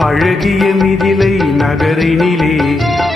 அழகிய மிதிலை நகரினிலே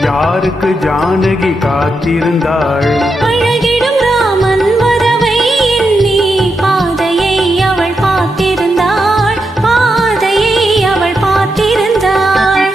யாருக்கு ஜானகி காத்திருந்தாள்? அழகிடும் ராமன் வரவை எண்ணி பாதையை அவள் பார்த்திருந்தாள். பாதையை அவள் பார்த்திருந்தாள்.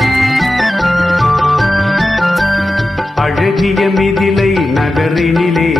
அழகிய மிதிலை நகரினிலே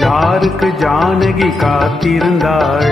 யாருக்கு ஜானகி காத்திருந்தாள்?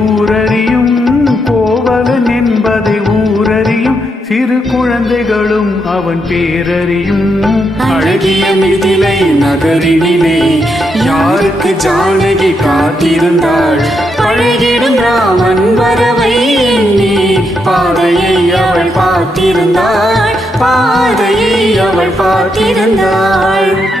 குழந்தைகளும் அவன் பேரறியும். அழகிய மிதிலை நகரினிலே யாருக்கு ஜானகி காத்திருந்தாள்? பழகிடும் ராமன் வரவை எண்ணி பாதையை அவள் பார்த்திருந்தாள். பாதையை அவள் பார்த்திருந்தாள்.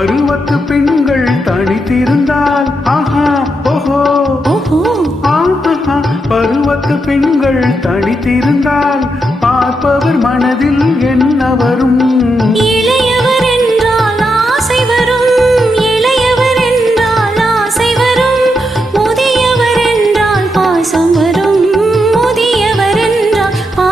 பருவத்து பெண்கள் தனித்திருந்தால் ஆஹா ஓஹோ. ஓஹோ. ஆஹா பருவத்து பெண்கள் தனித்திருந்தால்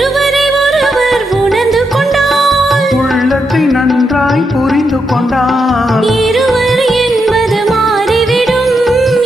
ஒருவரை ஒருவர் உணர்ந்து கொண்டால் உள்ளத்தை நன்றாய் புரிந்து கொண்டான் இருவர் என்பது மாறிவிடும்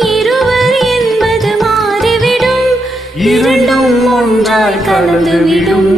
இருவர் என்பது மாறிவிடும். இரண்டும் ஒன்றாய் கலந்துவிடும்.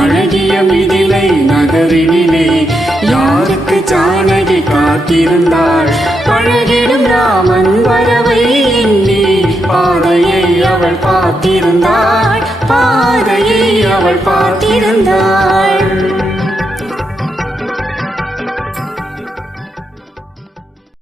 அழகிய மிதிலை நகரினிலே யாருக்கு ஜானகி காத்திருந்தாள்? பழகிடும் ராமன் வரவை எண்ணி பாதையை அவள் பார்த்திருந்தாள். பாதையை அவள் பார்த்திருந்தாள்